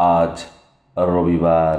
আজ রবিবার,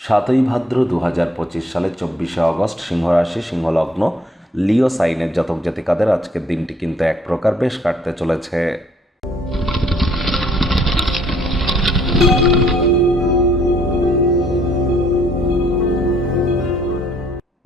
সাতই ভাদ্র দু হাজার পঁচিশ সালের চব্বিশে অগস্ট, সিংহরাশি, সিংহলগ্ন, লিও সাইনের জাতক জাতিকাদের আজকের দিনটি কিন্তু এক প্রকার বেশ কাটতে চলেছে।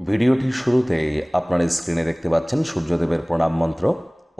ভিডিওটির শুরুতেই আপনার স্ক্রিনে দেখতে পাচ্ছেন সূর্যদেবের প্রণাম মন্ত্র।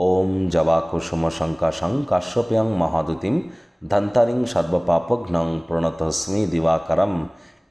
ওম জবা কুসুম শঙ্কাশং কাশ্যপ্যাং মহাদুতিম ধন্তারিং সর্বপাপঘ্নং প্রণতস্মি দিবাকরম।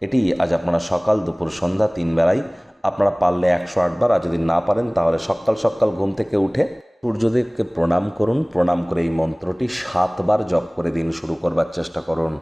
এটি আজ আপনারা সকাল দুপুর সন্ধ্যা তিন বেলায় আপনারা পারলে একশো আটবার আর যদি না পারেন তাহলে সকাল সকাল ঘুম থেকে উঠে সূর্যদেবকে প্রণাম করুন। প্রণাম করে এই মন্ত্রটি সাতবার জপ করে দিন শুরু করবার চেষ্টা করুন।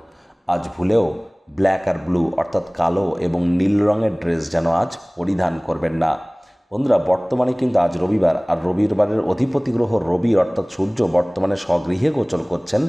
আজ ভুলেও ব্ল্যাক আর ব্লু অর্থাৎ কালো এবং নীল রঙের ড্রেস যেন আজ পরিধান করবেন না। বন্ধুরা, বর্তমানে কিন্তু আজ রবিবার, আর রবিবারের অধিপতি গ্রহ রবি অর্থাৎ সূর্য বর্তমানে স্বগৃহে গোচর করছেন।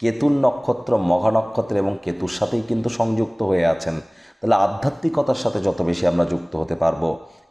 কেতুর নক্ষত্র, মঘা নক্ষত্র এবং কেতুর সাথেই কিন্তু সংযুক্ত হয়ে আছেন। তাহলে আধ্যাত্মিকতার সাথে যত বেশি আমরা যুক্ত হতে পারব,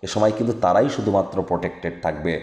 এ সময় কিন্তু তারাই শুধুমাত্র প্রোটেক্টেড থাকবে।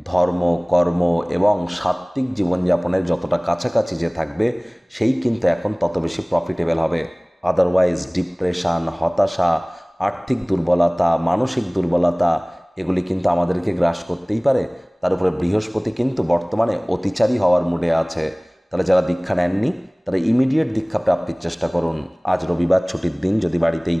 ধর্ম, কর্ম এবং সাত্ত্বিক জীবনযাপনের যতটা কাছাকাছি যে থাকবে, সেই কিন্তু এখন তত বেশি প্রফিটেবল হবে। আদারওয়াইজ ডিপ্রেশন হতাশা, আর্থিক দুর্বলতা, মানসিক দুর্বলতা, এগুলি কিন্তু আমাদেরকে গ্রাস করতেই পারে। তার উপরে বৃহস্পতি কিন্তু বর্তমানে অতিচারী হওয়ার মুডে আছে। তাহলে যারা দীক্ষা নেননি, তারা ইমিডিয়েট দীক্ষা প্রাপ্তির চেষ্টা করুন। আজ রবিবার ছুটির দিন যদি বাড়িতেই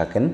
থাকেন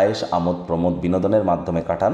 আয়েস আমোদ, প্রমোদ বিনোদনের মাধ্যমে কাটান,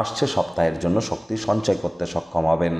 আসছে সপ্তাহের জন্য শক্তি, সঞ্চয় করতে সক্ষম হবেন।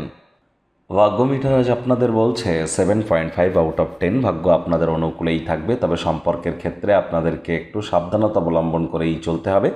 ভাগ্যমিটার আজ আপনাদের বলছে seven point five out of ten ভাগ্য আপনাদের অনুকূলেই থাকবে, তবে সম্পর্কের ক্ষেত্রে আপনাদেরকে একটু সাবধানতা অবলম্বন করেই চলতে হবে।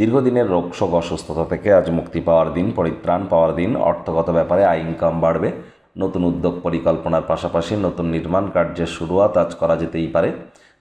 দীর্ঘদিনের রোগশোক, অসুস্থতা থেকে আজ মুক্তি পাওয়ার দিন, পরিত্রাণ পাওয়ার দিন, অর্থগত ব্যাপারে আয় ইনকাম বাড়বে। নতুন উদ্যোগ পরিকল্পনার পাশাপাশি নতুন নির্মাণ কার্যের শুরুয়াত আজ করা যেতেই পারে।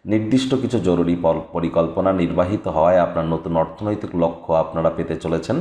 নির্দিষ্ট কিছু জরুরি পরিকল্পনা নির্বাহিত হওয়ায় আপনার নতুন অর্থনৈতিক লক্ষ্য আপনারা পেতে চলেছেন।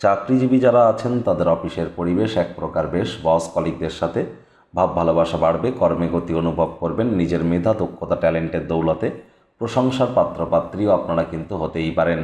চাকরিজীবী যারা আছেন, তাদের অফিসের পরিবেশ এক প্রকার বেশ। বস কলিকদের সাথে ভাব ভালোবাসা বাড়বে, কর্মে গতি অনুভব করবেন, নিজের মেধা, দক্ষতা, ট্যালেন্টের দৌলতে প্রশংসার পাত্রপাত্রীও আপনারা কিন্তু হতেই পারেন।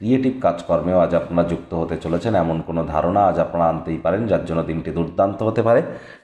ক্রিয়েটিভ কাজকর্মেও আজ আপনারা যুক্ত হতে চলেছেন, এমন কোনো ধারণা আজ আপনারা আনতেই পারেন, যার জন্য দিনটি দুর্দান্ত হতে পারে।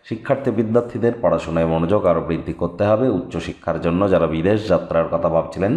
শিক্ষার্থী বিদ্যার্থীদের পড়াশোনায় মনোযোগ আরও বৃদ্ধি করতে হবে, উচ্চশিক্ষার জন্য যারা বিদেশ যাত্রার কথা ভাবছিলেন,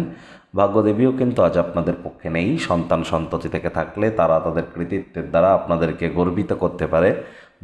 ভাগ্যদেবীও কিন্তু আজ আপনাদের পক্ষে নেই। সন্তান সন্ততি থেকে থাকলে তারা তাদের কৃতিত্বের দ্বারা আপনাদেরকে গর্বিত করতে পারে।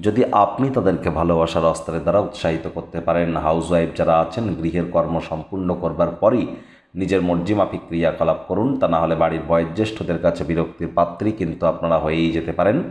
যদি আপনি তাদেরকে ভালোবাসার অস্ত্রের দ্বারা উৎসাহিত করতে পারেন, হাউসওয়াইফ যারা আছেন, গৃহের কর্ম সম্পূর্ণ করবার পরই নিজের মর্জিমাফিক ক্রিয়াকলাপ করুন, তা না হলে বাড়ির বয়োজ্যেষ্ঠদের কাছে বিরক্তির পাত্রী কিন্তু আপনারা হয়েই যেতে পারেন।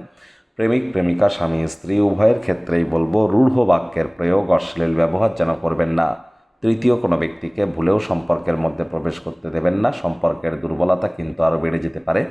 প্রেমিক, প্রেমিকা, স্বামী, স্ত্রী, উভয়ের ক্ষেত্রেই বলব, রূঢ় বাক্যের প্রয়োগ অশ্লীল ব্যবহার যেন করবেন না। তৃতীয়, কোনো ব্যক্তিকে ভুলেও সম্পর্কের মধ্যে প্রবেশ করতে দেবেন না। সম্পর্কের দুর্বলতা কিন্তু আরও বেড়ে যেতে পারে।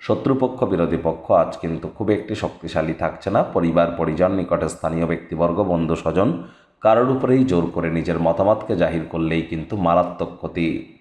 শত্রুপক্ষ, বিরোধী পক্ষ, আজ কিন্তু খুব একটি শক্তিশালী থাকছে না। পরিবার, পরিজন, নিকটে স্থানীয় ব্যক্তিবর্গ বন্ধু স্বজন কারোর উপরেই জোর করে নিজের মতামতকে জাহির করলেই কিন্তু মারাত্মক ক্ষতি।